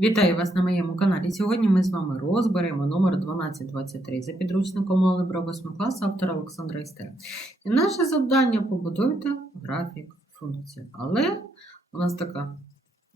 Вітаю вас на моєму каналі. Сьогодні ми з вами розберемо номер 1223 за підручником Алgebra 8 класу автора Олександра Істера. І наше завдання побудуйте графік функції. Але у нас така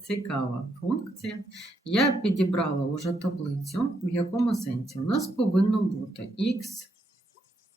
цікава функція. Я підібрала вже таблицю, в якому сенсі у нас повинно бути х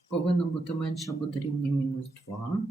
повинно бути менше або дорівнює мінус 2.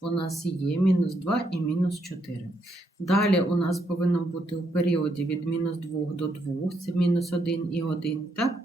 У нас є мінус 2 і мінус 4. Далі у нас повинно бути у періоді від мінус 2 до 2, це мінус 1 і 1, так?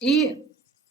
І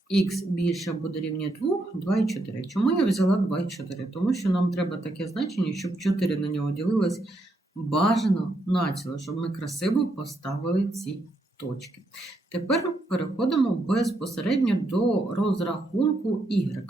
х більше або дорівнює 2, 2 і 4. Чому я взяла 2 і 4? Тому що нам треба таке значення, щоб 4 на нього ділилось бажано націло, щоб ми красиво поставили ці точки. Тепер переходимо безпосередньо до розрахунку y.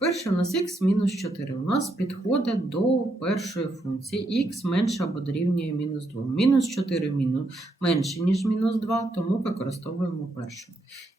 Перше у нас х мінус 4. У нас підходить до першої функції х менше або дорівнює мінус 2. Мінус 4 мінус, менше, ніж мінус 2, тому використовуємо першу.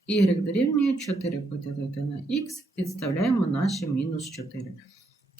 y дорівнює 4 поділити на х, підставляємо наше мінус 4.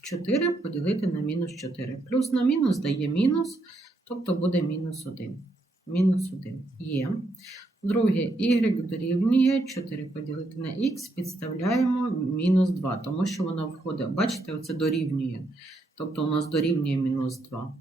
4 поділити на мінус 4. Плюс на мінус дає мінус, тобто буде мінус 1. Мінус 1 є. Друге, y дорівнює 4 поділити на х, підставляємо мінус 2, тому що вона входить, бачите, оце дорівнює. Тобто у нас дорівнює мінус 2.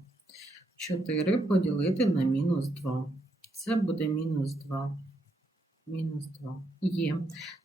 4 поділити на мінус 2. Це буде мінус 2. Мінус 2. Є.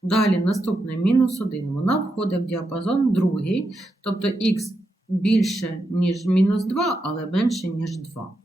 Далі наступне мінус 1. Вона входить в діапазон другий, тобто х більше, ніж мінус 2, але менше, ніж 2.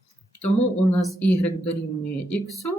Тому у нас y дорівнює х,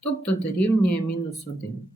тобто дорівнює мінус 1.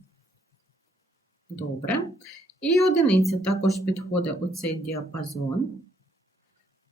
Добре. І одиниця також підходить у цей діапазон.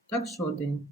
Так що 1.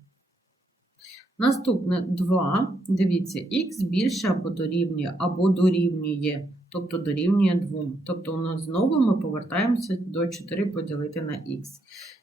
Наступне 2. Дивіться, х більше або дорівнює, або дорівнює, тобто дорівнює 2. Тобто у нас знову ми повертаємося до 4 поділити на х.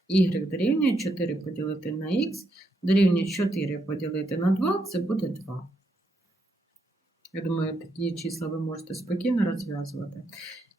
y дорівнює 4 поділити на х, дорівнює 4 поділити на 2, це буде 2. Я думаю, такі числа ви можете спокійно розв'язувати.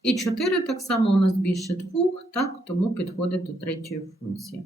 І 4 так само у нас більше 2, так, тому підходить до третьої функції.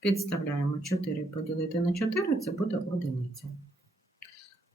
Підставляємо 4 поділити на 4, це буде одиниця.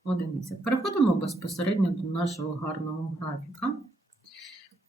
Одиниця. Переходимо безпосередньо до нашого гарного графіка.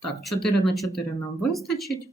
Так, 4 на 4 нам вистачить.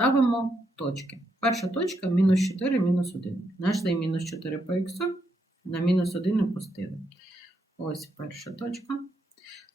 Ставимо точки. Перша точка мінус 4, мінус 1. Знайшли мінус 4 по х, на мінус 1 опустили. Ось перша точка.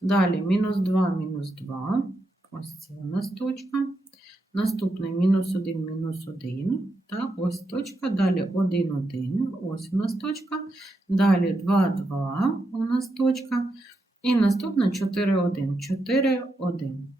Далі мінус 2, мінус 2. Ось це у нас точка. Наступний мінус 1, мінус 1. Так, ось точка. Далі 1, 1. Ось у нас точка. Далі 2, 2 у нас точка. І наступна 4, 1. 4, 1.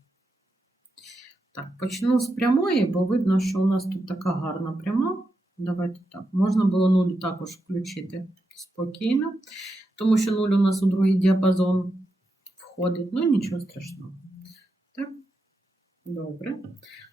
Так, почну з прямої, бо видно, що у нас тут така гарна пряма. Давайте так. Можна було 0 також включити спокійно, тому що 0 у нас у другий діапазон входить. Ну, нічого страшного. Так, добре.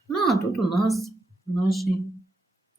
Ну, а тут у нас наші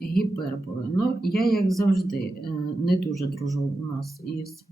гіперболи. Ну, я, як завжди, не дуже дружу у нас із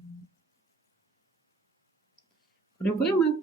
кривими.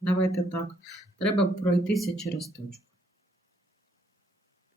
Давайте так. Треба пройтися через точку.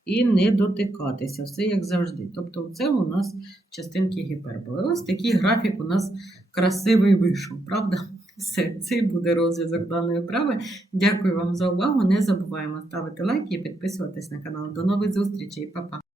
І не дотикатися, все як завжди. Тобто, це у нас частинки гіперболи. Ось такий графік у нас красивий вийшов, правда? Все, це буде розв'язок даної вправи. Дякую вам за увагу. Не забуваємо ставити лайки і підписуватись на канал. До нових зустрічей, Па-па!